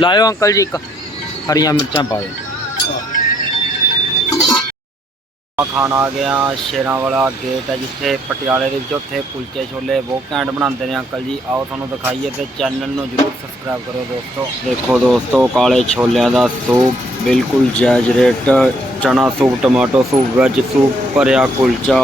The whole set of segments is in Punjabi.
ਲਾਇਓ ਅੰਕਲ ਜੀ ਇੱਕ, ਹਰੀਆਂ ਮਿਰਚਾਂ ਪਾ ਦਿਓ। ਆ ਖਾਣਾ ਆ ਗਿਆ ਸ਼ੇਰਾਂ ਵਾਲਾ ਗੇਟ ਹੈ ਜਿੱਥੇ ਪਟਿਆਲੇ ਦੇ ਵਿੱਚ ਉੱਥੇ ਕੁਲਚੇ ਛੋਲੇ ਬਹੁਤ ਘੈਂਟ ਬਣਾਉਂਦੇ ਨੇ ਅੰਕਲ ਜੀ। ਆਓ ਤੁਹਾਨੂੰ ਦਿਖਾਈਏ ਤੇ ਚੈਨਲ ਨੂੰ ਜਰੂਰ ਸਬਸਕ੍ਰਾਈਬ ਕਰੋ ਦੋਸਤੋ। ਦੇਖੋ ਦੋਸਤੋ, ਕਾਲੇ ਛੋਲਿਆਂ ਦਾ ਸੂਪ ਬਿਲਕੁਲ ਜਾਇਜ਼ ਰੇਟ ਚਨਾ soup tomato soup veg soup ਭਰਿਆ ਕੁਲਚਾ,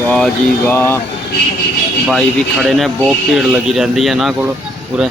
ਵਾਹ ਜੀ ਵਾਹ। ਬਾਈ ਵੀ ਖੜੇ ਨੇ, ਬਹੁਤ ਭੀੜ ਲੱਗੀ ਰਹਿੰਦੀ ਹੈ ਇਹਨਾਂ ਕੋਲ ਪੂਰੇ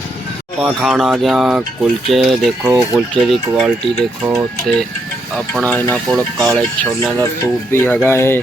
ਆਪਾਂ ਖਾਣ ਆ ਗਿਆ ਕੁਲਚੇ ਦੇਖੋ, ਕੁਲਚੇ ਦੀ ਕੁਆਲਿਟੀ ਦੇਖੋ ਤੇ ਆਪਣਾ ਇਹਨਾਂ ਕੋਲ ਕਾਲੇ ਛੋਲਿਆਂ ਦਾ ਸੂਪ ਵੀ ਹੈਗਾ ਏ।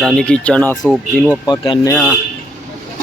ਯਾਨੀ ਕਿ ਚਨਾ ਸੂਪ ਜਿਹਨੂੰ ਆਪਾਂ ਕਹਿੰਦੇ ਆ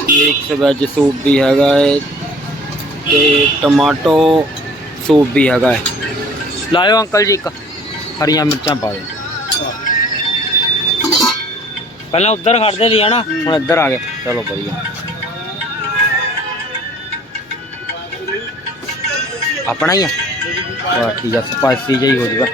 ਮਿਕਸ ਵੈਜ ਸੂਪ ਵੀ ਹੈਗਾ ਏ ਤੇ ਟਮਾਟੋ ਸੂਪ ਵੀ ਹੈਗਾ ਏ। ਲਾਇਓ ਅੰਕਲ ਜੀ ਇੱਕ ਹਰੀਆਂ ਮਿਰਚਾਂ ਪਾ ਦਿਓ। ਪਹਿਲਾਂ ਉੱਧਰ ਖੜਦੇ ਸੀ ਹਨਾ? ਹੁਣ ਇੱਧਰ ਆ ਗਏ। ਚਲੋ ਵਧੀਆ। ਆਪਣਾ ਹੀ ਆ। ਵਾਹ ਠੀਕ ਆ ਸਪਾਈਸੀ ਜਿਹਾ ਹੀ ਹੋ ਜੂਗਾ।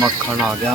ਮੱਖਣ ਆ ਗਿਆ।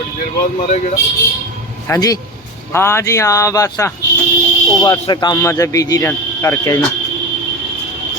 ਬੜੀ ਦੇਰ ਬਾਅਦ ਮਾਰਿਆ ਕਿਹੜਾ ਹਾਂਜੀ। ਹਾਂ ਜੀ, ਹਾਂ, ਬਸ। ਉਹ ਬਸ ਕੰਮ 'ਚ ਬੀਜੀ ਰਹਿਣ ਕਰਕੇ ਨਾ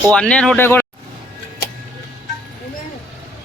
ਉਹ ਆਨੇ ਤੁਹਾਡੇ ਕੋਲ?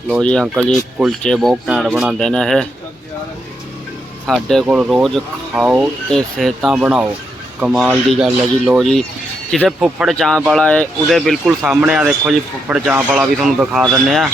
ਲੋ ਜੀ, ਅੰਕਲ ਜੀ, ਕੁਲਚੇ ਬਹੁਤ ਘੈਂਟ ਬਣਾਉਂਦੇ ਨੇ ਇਹ। ਸਾਡੇ ਕੋਲ ਰੋਜ਼ ਖਾਓ ਤੇ ਸਿਹਤਾਂ ਬਣਾਓ। ਕਮਾਲ ਦੀ ਗੱਲ ਹੈ ਜੀ ਲੋ ਜੀ। ਜਿੱਥੇ ਫੁੱਫੜ ਚਾਂਪ ਵਾਲਾ ਹੈ, ਉਹਦੇ ਬਿਲਕੁਲ ਸਾਹਮਣੇ ਆ, ਦੇਖੋ ਜੀ, ਫੁੱਫੜ ਚਾਂਪ ਵਾਲਾ ਵੀ ਤੁਹਾਨੂੰ ਦਿਖਾ ਦਿੰਨੇ ਆ।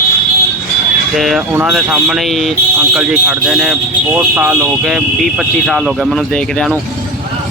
ਤੇ ਉਹਨਾਂ ਦੇ ਸਾਹਮਣੇ ਹੀ ਅੰਕਲ ਜੀ ਖੜਦੇ ਨੇ। ਬਹੁਤ ਸਾਲ ਹੋ ਗਏ 20 25 ਸਾਲ ਹੋ ਗਏ ਮੈਨੂੰ ਦੇਖਦਿਆਂ ਨੂੰ।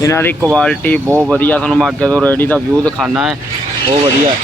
ਇਹਨਾਂ ਦੀ ਕੁਆਲਿਟੀ ਬਹੁਤ ਵਧੀਆ, ਤੁਹਾਨੂੰ ਮੈਂ ਅੱਗੇ ਤੋਂ ਰੈਡੀ ਦਾ ਵਿਊ ਦਿਖਾਣਾ ਹੈ। ਬਹੁਤ ਵਧੀਆ।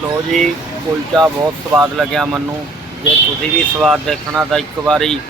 ਲੋ ਜੀ, ਕੁਲਚਾ ਬਹੁਤ ਸਵਾਦ ਲੱਗਿਆ ਮੈਨੂੰ। ਜੇ ਤੁਸੀਂ ਵੀ ਸਵਾਦ ਦੇਖਣਾ ਤਾਂ ਇੱਕ ਵਾਰੀ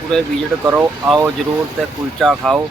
ਪੂਰੇ ਵਿਜ਼ਿਟ ਕਰੋ। ਆਓ ਜਰੂਰ ਤੇ ਕੁਲਚਾ ਖਾਓ।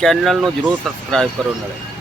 ਚੈਨਲ ਨੂੰ ਜਰੂਰ ਸਬਸਕ੍ਰਾਈਬ ਕਰੋ ਨਾਲੇ।